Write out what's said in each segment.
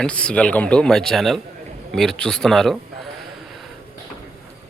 Friends welcome to my channel. మీరు చూస్తున్నారు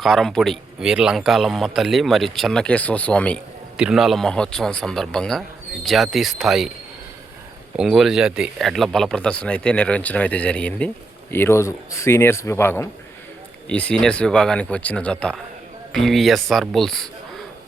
కారంపొడి వీర్లంకాలమ్మ తల్లి మరియు చెన్నకేశవ స్వామి తిరునాళ మహోత్సవం సందర్భంగా జాతీయ స్థాయి ఒంగోలు జాతి ఎడ్ల బల ప్రదర్శన అయితే నిర్వహించడం అయితే జరిగింది. ఈరోజు సీనియర్స్ విభాగం ఈ సీనియర్స్ విభాగానికి వచ్చిన జత పివిఎస్ఆర్ బుల్స్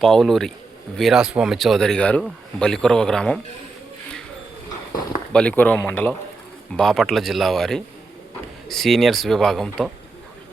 పావులూరి వీరాస్వామి చౌదరి గారు బలికురవ గ్రామం బలికురవ మండలం బాపట్ల జిల్లా వారి సీనియర్స్ విభాగంతో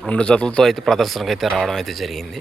రెండు జతలతో అయితే ప్రదర్శనకు అయితే రావడం అయితే జరిగింది.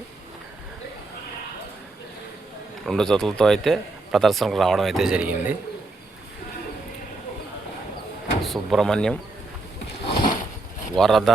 రెండు జతలతో అయితే ప్రదర్శనకు రావడం అయితే జరిగింది. సుబ్రహ్మణ్యం వరద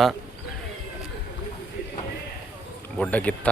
బుడ్డగిత్త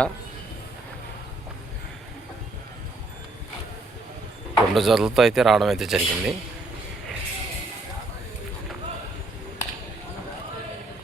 రెండు జతలతో అయితే రావడం అయితే జరిగింది.